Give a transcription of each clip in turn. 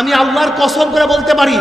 আমি আল্লাহর কসম করে বলতে পারি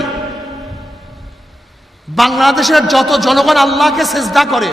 বাংলাদেশের যত জনগণ আল্লাহকে সেজদা করে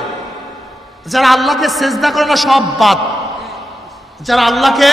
যারা আল্লাহকে সেজদা করে না সব বাদ। যারা আল্লাহকে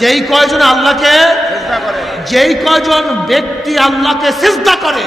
যেই কয়জন আল্লাহকে যেই কয়জন ব্যক্তি আল্লাহকে সেজদা করে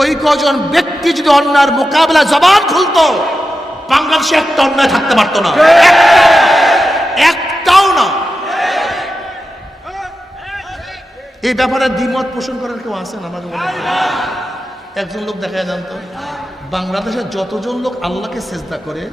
ওই কয়জন ব্যক্তি যদি অন্যার মোকাবেলা জবান খুলতো বাংলাদেশে একটা অন্যায় থাকতে পারতো না। একটাও না। এই ব্যাপারে দ্বিমত পোষণ করার কেউ আছেন আমাকে তো? একজন লোক দেখা যান তো। বাংলাদেশের যতজন লোক আল্লাহকে চেষ্টা করে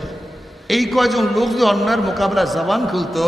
এই কয়জন লোক যদি অন্যায়ের মোকাবেলা জবান খুলতো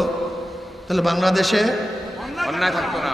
তাহলে বাংলাদেশে অন্যায় থাকতো না।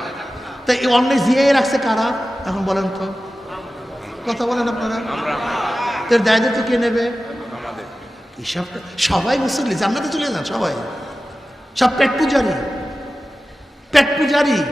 তা এই অন্যায় জিয়াই রাখছে কারা? এখন বলেন তো। কথা বলেন আপনারা। তোর দায়িত্ব কে নেবে? আমাদের। সবাই মুসল্লি জান্নাতে চলে যান সবাই। সব পেট পূজারি। পেট পূজারি।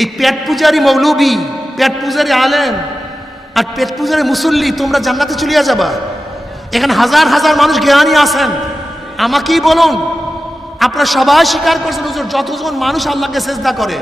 এই পেট পূজারি মৌলবী, পেট পূজারি আলেম আর পেট পূজারি মুসল্লি, তোমরা জান্নাতে চলিয়া যাবা। এখানে হাজার হাজার মানুষ জ্ঞানী আছেন। আমাকেই বলুন, আপনারা সবাই স্বীকার করছেন, হুজুর, যতজন মানুষ আল্লাহকে চেষ্টা করে,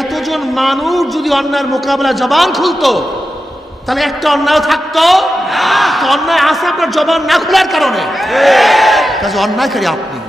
এতজন মানুষ যদি অন্যায়ের মোকাবেলা জবান খুলতো, তাহলে একটা অন্যায় থাকতো? অন্যায় আছে আপনার জবান না খোলার কারণে। অন্যায়কারী আপনি।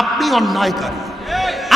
আপনি অন্যায়কারী।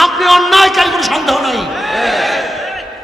আপনি অন্যায় অন্যায়কারী, কোনো সন্দেহ নাই।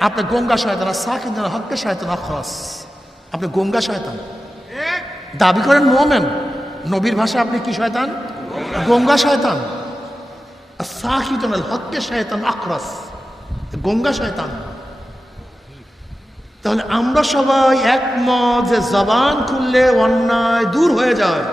আপনি গঙ্গা শয়তান, আর সাকিন হককে শয়তান অখরস আপনি গঙ্গা শয়তান। দাবি করেন মোমেন। নবীর ভাষা আপনি কি শয়তান? গঙ্গা শয়তান। আর সাকিন হককে শয়তান আখরস গঙ্গা শয়তান। তাহলে আমরা সবাই একমত যে জবান খুললে অন্যায় দূর হয়ে যায়।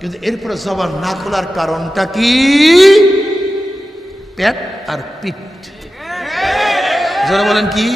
কিন্তু এরপরে জবান না খোলার কারণটা কি? পেট আর পিঠ। যারা বলেন কি?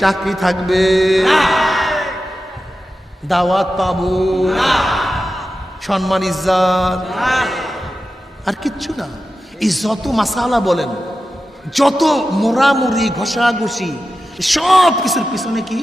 চাকরি থাকবে। দাওয়াত পাবো। সম্মান, ইজ্জাত। আর কিচ্ছু না। এই যত মাসালা বলেন, যত মোড়ামুড়ি ঘষাঘষি, সব কিছুর পিছনে কি?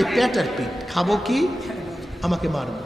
এই পেট আর পিঠ। খাব কি? আমাকে মারবো।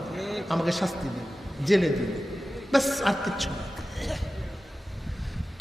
আমাকে শাস্তি দেবে জেলে দিবে ব্যাস, আর কিচ্ছু না।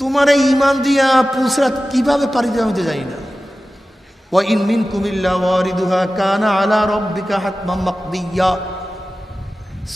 তোমার এই ইমান দিয়া পুসরাত কীভাবে পারি দেওয়া আমি তো জানি না। ওয়াইন মিন কুমিল্লা ওয়ারিদুহা কানা আলা রব্বিকা হাতমা মাকদিয়া।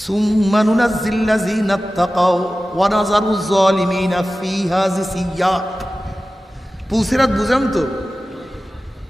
সুম্মা নুনাজ্জিল্লাযিনা তাকাও ওয়া নাযারু যালিমিনা ফিহা জিসিয়া পুসরাত বুঝাম তো?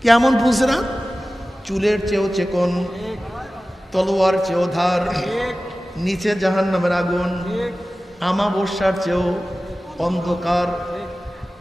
কেমন পুসরাত? চুলের চেয়েও চেকন তলোয়ার চেয়েও ধার নিচে জাহান নামের আগুন আমাবস্যার চেয়েও অন্ধকার,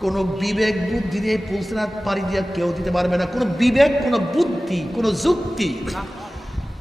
কোনো বিবেক বুদ্ধি দিয়ে পুসরাত পারি দিয়ে কেউ দিতে পারবে না। কোনো বিবেক, কোনো বুদ্ধি, কোনো যুক্তি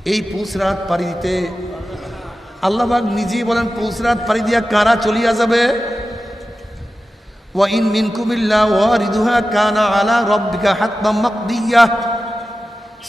এই পুসরাত পারি দিতে আল্লাহবাগ নিজেই বলেন পুসরাত পারি দিয়া কারা চলিয়া যাবে? ওয়াইন মিনকুমিল্লা ওয়ারিদুহা কানা আলা রব্বিকা হাতমা মাকদিয়া।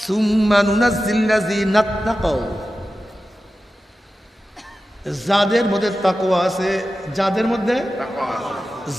সুম্মা নুনাজ্জিল্লাযিনা তাকাও যাদের মধ্যে তাকওয়া আছে যাদের মধ্যে?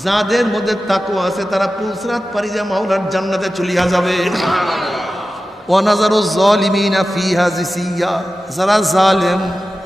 যাদের মধ্যে তাকওয়া আছে তারা পুসরাত পারিজা মাওলার জান্নাতে চলিয়া যাবে। ওয়ানাজারু জালিমিনা ফিহা জিসিয়া। যারা জালেম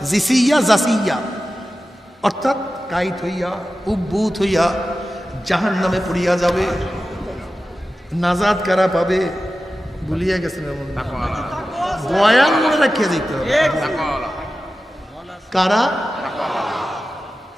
জিসিয়া জাসিয়া অর্থাৎ কাইত হইয়া উব্বুত হইয়া জাহান নামে পড়িয়া যাবে। নাজাদ কারা পাবে? ভুলিয়া গেছেন এমন বয়ান মনে রাখিয়া দিতে হবে। কারা?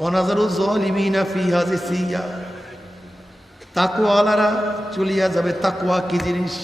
অনাজারু জলিমিনা ফিহা জিসিয়া তাকুয়ালারা চলিয়া যাবে তাকুয়া কি জিনিস?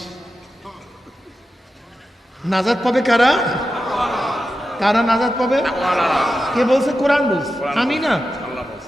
নাজাদ পাবে কারা? কারা নাজাদ পাবে? কে বলছে? কোরআন বলছে। আমি না।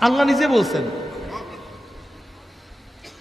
আল্লাহ নিজে বলছেন।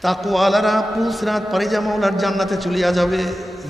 তাকুয়ালারা পুসরাত পারিজা মাওলার জান্নাতে চলিয়া যাবে।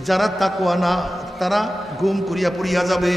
যারা তাকুয়া না তারা ঘুম করিয়া পড়িয়া যাবে।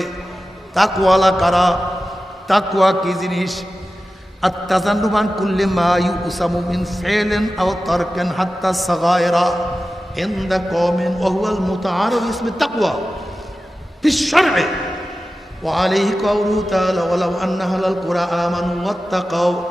তাকুয়ালা কারা? তাকুয়া কি জিনিস? التذنب عن كل ما يؤسم من فعل أو ترك حتى الصغائر عند قوم وهو المتعارف باسم التقوى في الشرع وعليه قوله تعالى ولو أن أهل القرى آمنوا واتقوا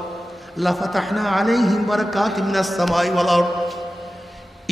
لفتحنا عليهم بركات من السماء والأرض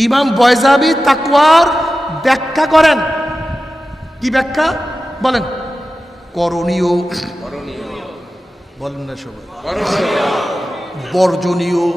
ইমাম বয়জাবি তাকওয়ার ব্যাখ্যা করেন কি ব্যাখ্যা বলেন করণীয় বলেন না সবাই। বর্জনীয়।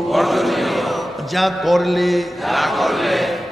যা করলে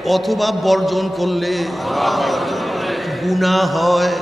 অথবা বর্জন করলে গুণা হয়।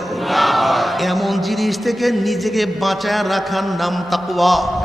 এমন জিনিস থেকে নিজেকে বাঁচায় রাখার নাম তাকওয়া।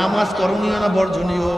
নামাজ করণীয় না বর্জনীয়?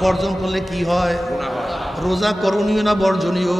বর্জন করলে কি হয়? হয়। রোজা করণীয় না বর্জনীয়?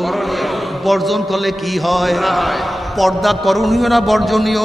বর্জন করলে কি হয়? পর্দা করণীয় না বর্জনীয়?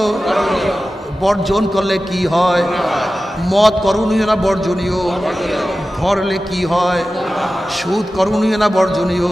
বর্জন করলে কি হয়? মদ করণীয় না বর্জনীয়। ধরলে কি হয়? সুদ করণীয় না বর্জনীয়।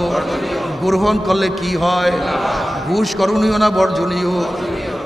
গ্রহণ করলে কি হয়? ঘুষ করণীয় না বর্জনীয়।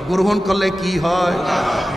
গ্রহণ করলে কি হয়?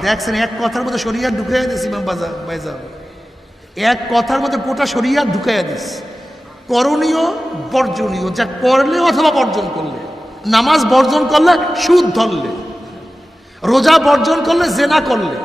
দেখছেন, এক কথার মধ্যে শরিয়া ঢুকে দিস ইমাম বাজার বাইজাব এক কথার মধ্যে গোটা শরিয়া ঢুকাইয়া দিস করণীয়, বর্জনীয়, যা করলে অথবা বর্জন করলে। নামাজ বর্জন করলে, সুদ ধরলে। রোজা বর্জন করলে, জেনা করলে।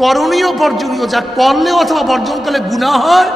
করণীয় বর্জনীয়, যা করলে অথবা বর্জন করলে গুনাহ হয়,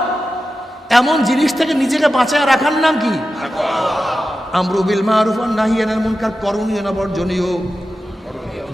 এমন জিনিস থেকে নিজেকে বাঁচায় রাখার নাম কি? আমরুবিল মারুফান নাহিয়ানের মুনকার, করণীয় না বর্জনীয়?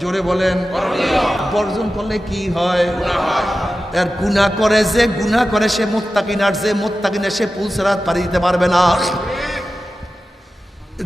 জোরে বলেন। বর্জন করলে কি হয়? আর গুণা করে যে গুণা করে সে মোত্তাকিন, আর যে মোত্তাকিনে সে পুলসরাত পারি দিতে পারবে না।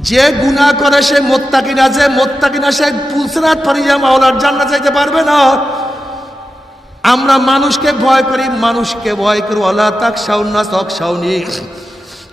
যে গুণা করে সে মোত্তাকিনা যে মোত্তাকিনা সে পুলসরাত পারি যা মাওলার জান্নাত যাইতে পারবে না। আমরা মানুষকে ভয় করি, মানুষকে ভয় করি। আল্লাহ তাক সাউন্না তক সাউনি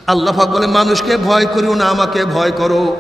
আল্লাহ বলে, মানুষকে ভয় করিও না, আমাকে ভয় করো।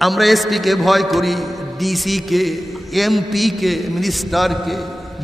আমরা এসপিকে ভয় করি, ডিসিকে, এমপিকে, মিনিস্টারকে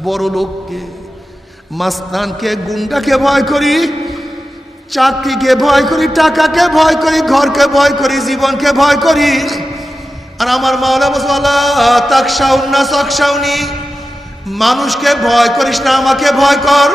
বড় লোককে মাস্তানকে, গুন্ডাকে ভয় করি। চাকরিকে ভয় করি, টাকাকে ভয় করি, ঘরকে ভয় করি, জীবনকে ভয় করি। আর আমার মাওলা বসালা তাকসাউন না সকসাউনি মানুষকে ভয় করিস না, আমাকে ভয় কর।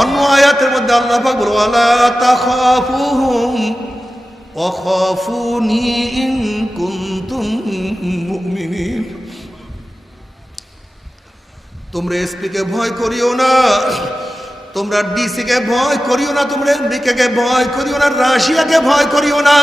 অন্য আয়াতের মধ্যে আল্লাহ পাক বলো আল্লাহ তাখাফুহুম অখাফুনি ইন কুনতুম মুমিনিন। তোমরা এসপিকে ভয় করিও না। তোমরা ডিসিকে ভয় করিও না, তোমরা এমপিকে ভয় করিও না, রাশিয়াকে ভয় করিও না।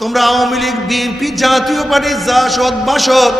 তোমরা আওয়ামী লীগ, বিএনপি জাতীয় পার্টি, জাসদ, বাসদ,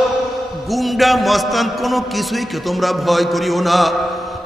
গুন্ডা, মস্তান, কোনো কিছুই তোমরা ভয় করিও না।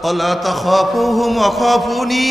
অলা তাখাফুহুম আখাফুনি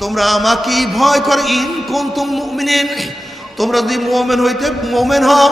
তোমরা আমাকেই ভয় করে। ইন কুনতুম মুমিনিন, তোমরা যদি মুমিন হইতে মুমিন হও,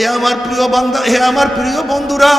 এ আমার প্রিয় বান্দা হে আমার প্রিয় বন্ধুরা,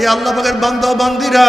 এ আল্লাহ পাকের বান্দা বান্দিরা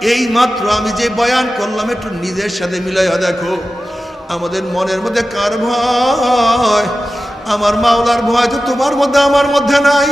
এই মাত্র আমি যে বয়ান করলাম, একটু নিজের সাথে মিলাইয়া দেখো। আমাদের মনের মধ্যে কার ভয়? আমার মাওলার ভয় তো তোমার মধ্যে আমার মধ্যে নাই।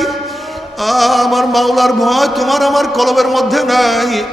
আমার মাওলার ভয় তোমার আমার কলবের মধ্যে নাই।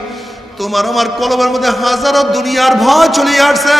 তোমার আমার কলবের মধ্যে হাজারো দুনিয়ার ভয় চলে আসছে।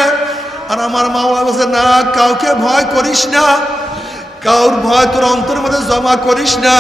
আর আমার মাওলা বলছে, না, কাউকে ভয় করিস না। কাউর ভয় তোর অন্তরের মধ্যে জমা করিস না।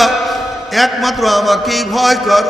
একমাত্র আমাকেই ভয় কর।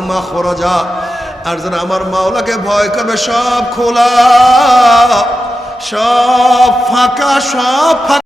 মাখরাজা। আর যারা আমার মাওলাকে ভয় করবে, সব খোলা। সব ফাঁকা সব ফাঁকা।